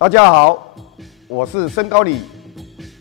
大家好，我是身高里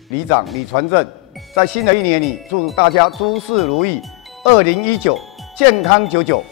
里长李传正，在新的一年里，祝大家诸事如意，二零一九健康久久。